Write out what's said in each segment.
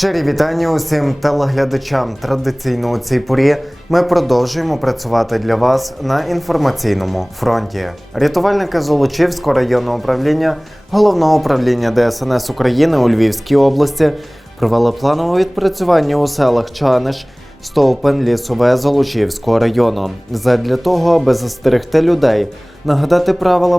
Щирі вітання усім телеглядачам. Традиційно у цій порі ми продовжуємо працювати для вас на інформаційному фронті. Рятувальники Золочівського районного управління головного управління ДСНС України у Львівській області провели планове відпрацювання у селах Чаниш, Стовпен, Лісове Золочівського району. Задля того, аби застерегти людей, нагадати правила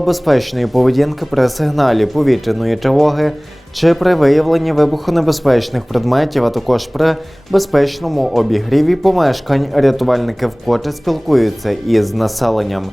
безпечної поведінки при сигналі повітряної тривоги чи при виявленні вибухонебезпечних предметів, а також при безпечному обігріві помешкань, рятувальники вкотре спілкуються із населенням.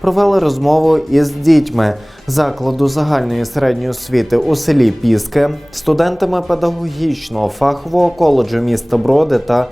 Провели розмову із дітьми закладу загальної середньої освіти у селі Піски, студентами педагогічного фахового коледжу міста Броди та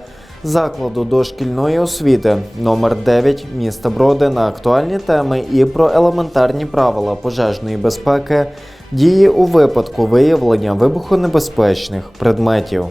закладу дошкільної освіти номер 9 міста Броди на актуальні теми і про елементарні правила пожежної безпеки, дії у випадку виявлення вибухонебезпечних предметів.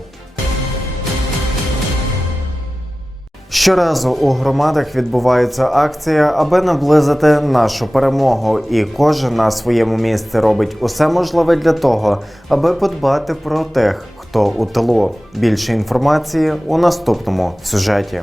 Щоразу у громадах відбувається акція, аби наблизити нашу перемогу, і кожен на своєму місці робить усе можливе для того, аби подбати про тих, хто у тилу. Більше інформації у наступному сюжеті.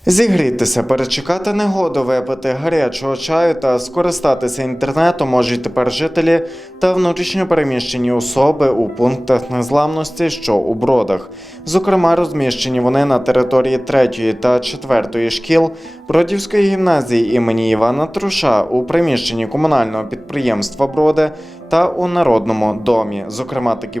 Зігрітися, перечекати негоду, випити гарячого чаю та скористатися інтернетом можуть тепер жителі та внутрішньо переміщені особи у пунктах незламності, що у бродах. Зокрема, розміщені вони на території 3 та 4 шкіл Бродівської гімназії імені Івана Труша у приміщенні комунального підприємства Броди та у Народному домі. Зокрема, такі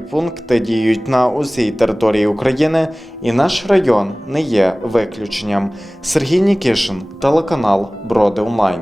пункти діють на усій території України, і наш район не є виключенням. Сергій Нікішин, телеканал Броди Онлайн.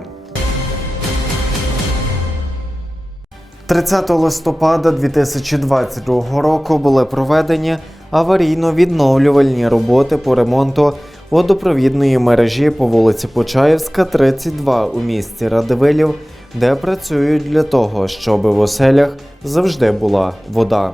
30 листопада 2022 року були проведені аварійно-відновлювальні роботи по ремонту водопровідної мережі по вулиці Почаївська, 32 у місті Радивилів, де працюють для того, щоб в оселях завжди була вода.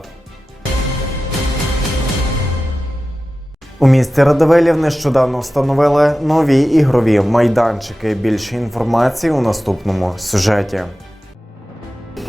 У місті Радивилів нещодавно встановили нові ігрові майданчики. Більше інформації у наступному сюжеті.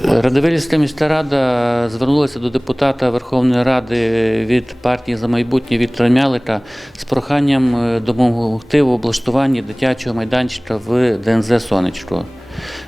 Радивилівська міська рада звернулася до депутата Верховної Ради від партії за майбутнє Віктора Мялика з проханням е, допомогти в облаштуванні дитячого майданчика в ДНЗ Сонечко.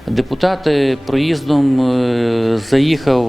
Депутат е, проїздом е, заїхав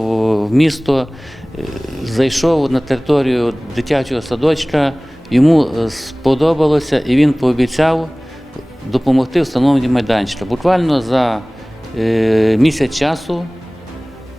в місто, зайшов на територію дитячого садочка, йому сподобалося і він пообіцяв допомогти встановленні майданчика. Буквально за місяць часу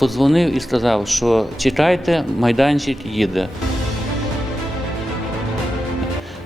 подзвонив і сказав, що чекайте, майданчик їде.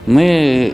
Ми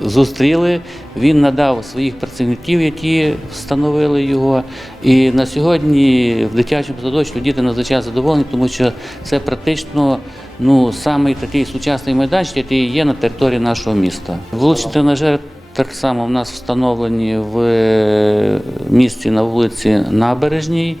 зустріли, він надав своїх працівників, які встановили його. І на сьогодні в дитячому садочку діти надзвичайно задоволені, тому що це практично ну, самий такий сучасний майданчик, який є на території нашого міста. Вуличні тренажери так само в нас встановлені в е, місті на вулиці Набережній.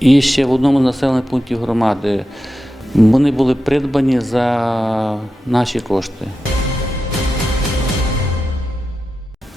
І ще в одному з населених пунктів громади вони були придбані за наші кошти.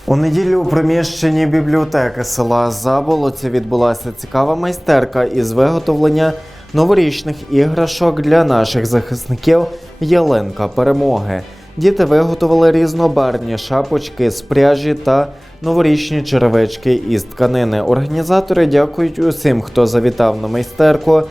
У неділю у приміщенні бібліотеки села Заболоці відбулася цікава майстерка із виготовлення новорічних іграшок для наших захисників Ялинка перемоги. Діти виготовили різнобарвні шапочки з пряжі та новорічні черевички із тканини. Організатори дякують усім, хто завітав на майстерку.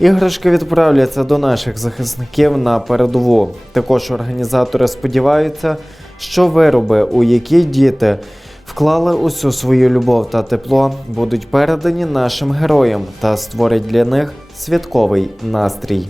Іграшки відправляться до наших захисників на передову. Також організатори сподіваються, що вироби, у які діти вклали усю свою любов та тепло, будуть передані нашим героям та створять для них святковий настрій.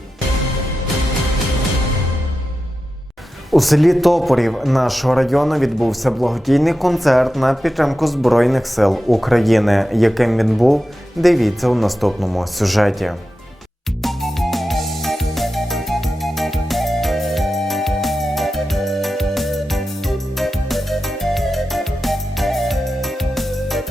У селі Топорів нашого району відбувся благодійний концерт на підтримку Збройних сил України. Яким він був, дивіться у наступному сюжеті.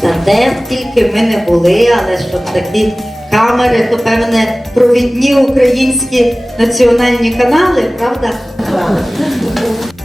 Та де тільки ми не були, але щоб такі камери, то певне провідні українські національні канали, правда?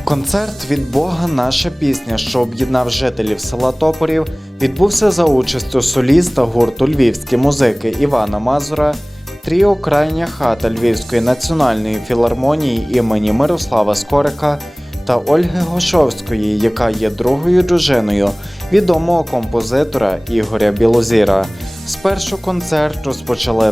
Концерт від Бога наша пісня, що об'єднав жителів села Топорів, відбувся за участю соліста гурту Львівські музики Івана Мазура, тріо Крайня хата Львівської національної філармонії імені Мирослава Скорика та Ольги Гошовської, яка є другою дружиною відомого композитора Ігоря Білозіра. Спершу концерт розпочали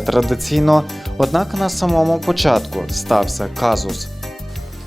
традиційно, однак на самому початку стався казус.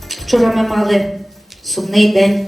Вчора ми мали сумний день.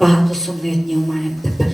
Багато сумних днів маємо тепер,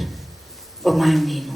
бо маємо війну.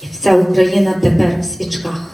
І вся Україна тепер в свічках,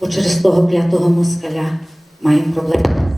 бо через того клятого москаля маємо проблеми.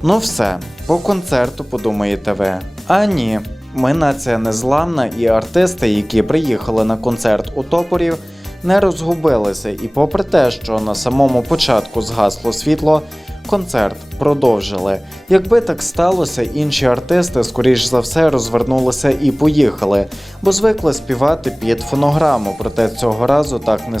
Ну все, по концерту подумаєте ви. А ні, ми нація незламна і артисти, які приїхали на концерт у Топорів, не розгубилися. І попри те, що на самому початку згасло світло, концерт продовжили. Якби так сталося, інші артисти, скоріш за все, розвернулися і поїхали, бо звикли співати під фонограму. Проте цього разу так не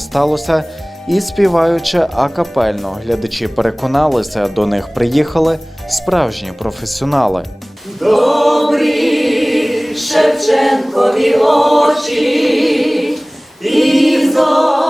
сталося. І співаючи акапельно, глядачі переконалися, до них приїхали справжні професіонали. Добрі Шевченкові очі і золоте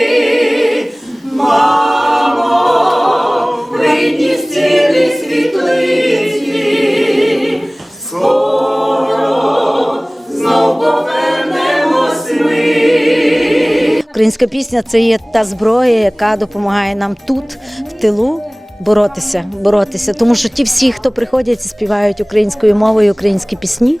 Українська пісня це є та зброя, яка допомагає нам тут, в тилу, боротися, боротися. Тому що ті всі, хто приходять і співають українською мовою українські пісні,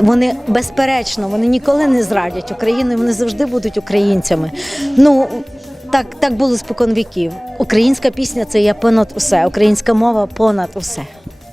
вони безперечно, вони ніколи не зрадять Україну, вони завжди будуть українцями. Ну так, так було спокон віків. Українська пісня це є понад усе, українська мова понад усе.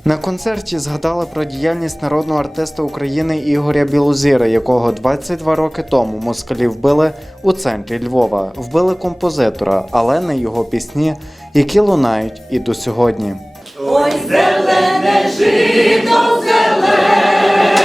На концерті згадали про діяльність народного артиста України Ігоря Білозіра, якого 22 роки тому москалі вбили у центрі Львова. Вбили композитора, але не його пісні, які лунають і до сьогодні. Ой, зелене жито, зелене,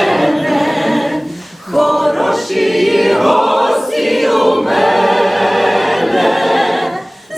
хороші гості у мене,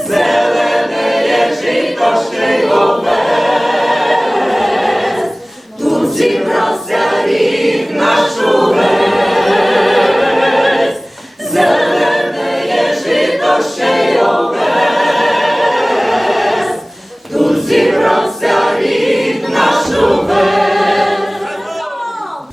зелене жито, ще й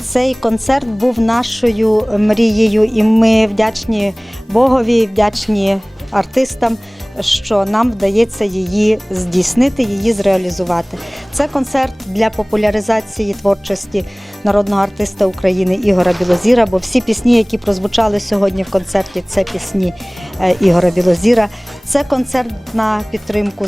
Цей концерт був нашою мрією, і ми вдячні Богові, вдячні артистам, що нам вдається її здійснити, її зреалізувати. Це концерт для популяризації творчості народного артиста України Ігора Білозіра, бо всі пісні, які прозвучали сьогодні в концерті, це пісні е, Ігора Білозіра. Це концерт на підтримку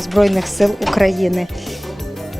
Збройних сил України.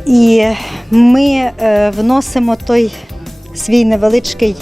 І ми е, вносимо той свій невеличкий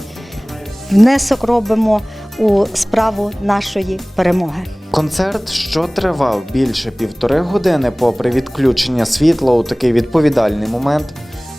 внесок робимо у справу нашої перемоги. Концерт, що тривав більше півтори години, попри відключення світла у такий відповідальний момент,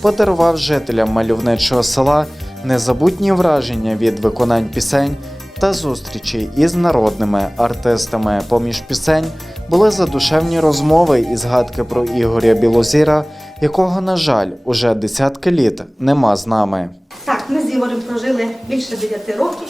подарував жителям мальовничого села незабутні враження від виконань пісень та зустрічей із народними артистами. Поміж пісень були задушевні розмови і згадки про Ігоря Білозіра, якого, на жаль, уже десятки літ нема з нами. Так, ми з Ігорем прожили більше 9 років.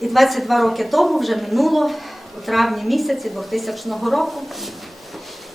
І 22 роки тому вже минуло у травні місяці 2000 року.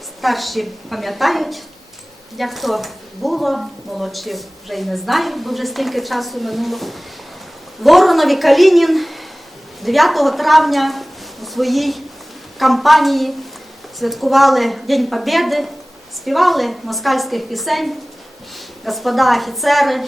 Старші пам'ятають, як то було, молодші вже й не знають, бо вже стільки часу минуло. Воронов і Калінін 9 травня у своїй кампанії святкували День Побєди, співали москальських пісень, господа офіцери.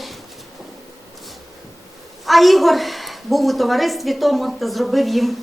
А Ігор був у товаристві тому та зробив їм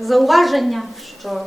зауваження, що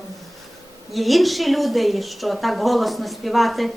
є інші люди і що так голосно співати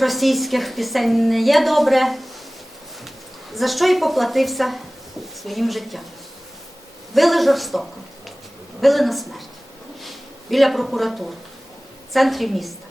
російських пісень не є добре, за що і поплатився своїм життям. Били жорстоко, били на смерть біля прокуратури, в центрі міста.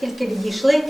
Тільки відійшли,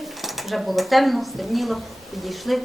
вже було темно, стемніло, відійшли.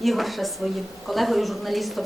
Ігор ще своїм колегою, журналістом,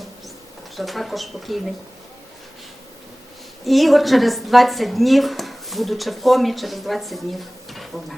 вже також покійний. І Ігор через 20 днів, будучи в комі, через 20 днів помер.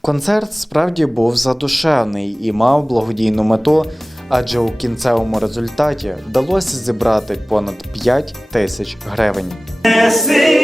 Концерт справді був задушевний і мав благодійну мету, адже у кінцевому результаті вдалося зібрати понад 5 тисяч гривень. Приступити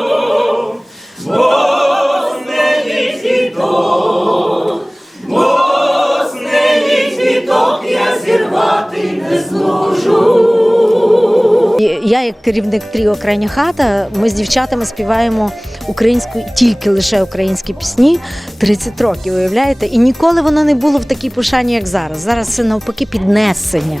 керівник тріо Крайня хата, ми з дівчатами співаємо українську тільки лише українські пісні 30 років. Уявляєте? І ніколи воно не було в такій пошані, як зараз. Зараз це навпаки піднесення.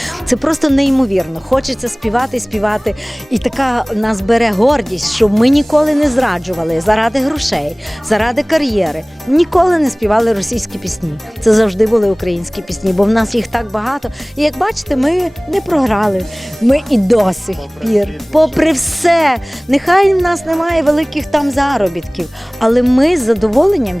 Це просто неймовірно. Хочеться співати, співати. І така нас бере гордість, що ми ніколи не зраджували заради грошей, заради кар'єри. Ніколи не співали російські пісні. Це завжди були українські пісні, бо в нас їх так багато. І як бачите, ми не програли. Ми і до сих пір, попри все, нехай в нас немає великих там заробітків, але ми з задоволенням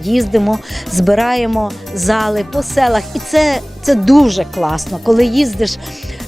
їздимо, збираємо зали по селах, і це, це дуже класно, коли їздиш.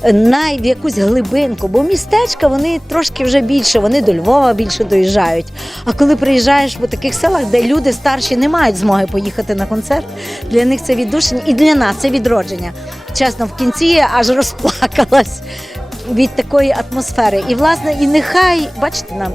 е, На в якусь глибинку, бо містечка вони трошки вже більше, вони до Львова більше доїжджають. А коли приїжджаєш по таких селах, де люди старші не мають змоги поїхати на концерт, для них це віддушення і для нас це відродження. Чесно, в кінці я аж розплакалась від такої атмосфери. І власне, і нехай, бачите, нам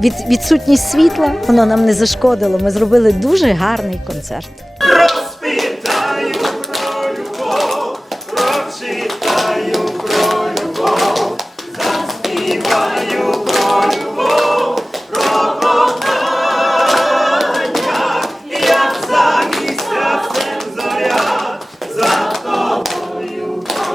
від відсутність світла воно нам не зашкодило. Ми зробили дуже гарний концерт.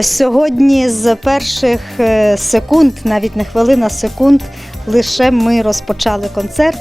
Сьогодні з перших е, секунд, навіть не хвилина секунд, лише ми розпочали концерт,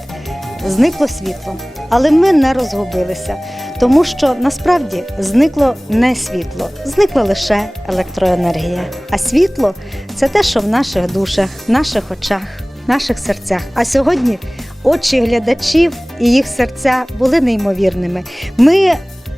зникло світло. Але ми не розгубилися, тому що насправді зникло не світло, зникла лише електроенергія. А світло це те, що в наших душах, в наших очах, наших серцях. А сьогодні очі глядачів і їх серця були неймовірними. Ми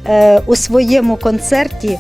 е, у своєму концерті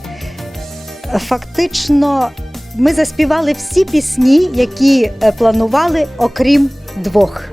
фактично ми заспівали всі пісні, які е, планували, окрім двох.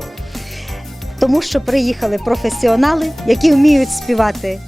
Тому що приїхали професіонали, які вміють співати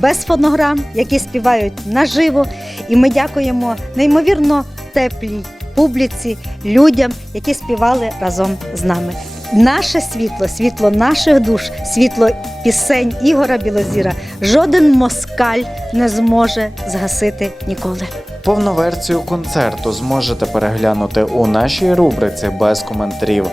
без фонограм, які співають наживо. І ми дякуємо неймовірно теплій публіці, людям, які співали разом з нами. Наше світло, світло наших душ, світло пісень Ігора Білозіра жоден москаль не зможе згасити ніколи. Повну версію концерту зможете переглянути у нашій рубриці без коментарів.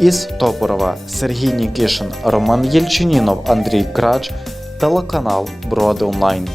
Із Топорова Сергій Нікішин, Роман Єльчинінов, Андрій Крач, телеканал Броди Онлайн.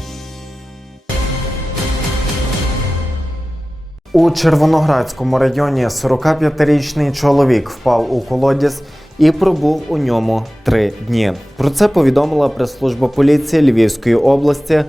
У Червоноградському районі 45-річний чоловік впав у колодязь і пробув у ньому три дні. Про це повідомила прес-служба поліції Львівської області.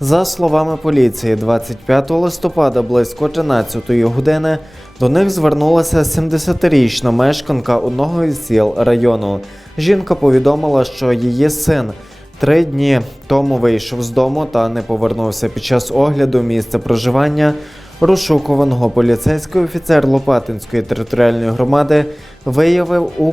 За словами поліції, 25 листопада близько 13-ї години до них звернулася 70-річна мешканка одного із сіл району. Жінка повідомила, що її син три дні тому вийшов з дому та не повернувся під час огляду місця проживання. Розшукуваного поліцейський офіцер Лопатинської територіальної громади виявив у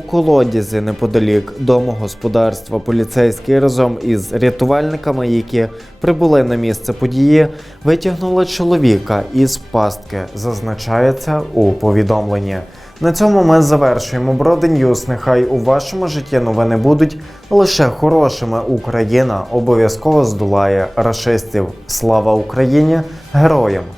колодязі неподалік домогосподарства. поліцейський разом із рятувальниками, які прибули на місце події, витягнули чоловіка із пастки. Зазначається у повідомленні. На цьому ми завершуємо Броди Ньюс. Нехай у вашому житті новини будуть лише хорошими. Україна обов'язково здолає рашистів. Слава Україні! Героям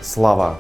слава!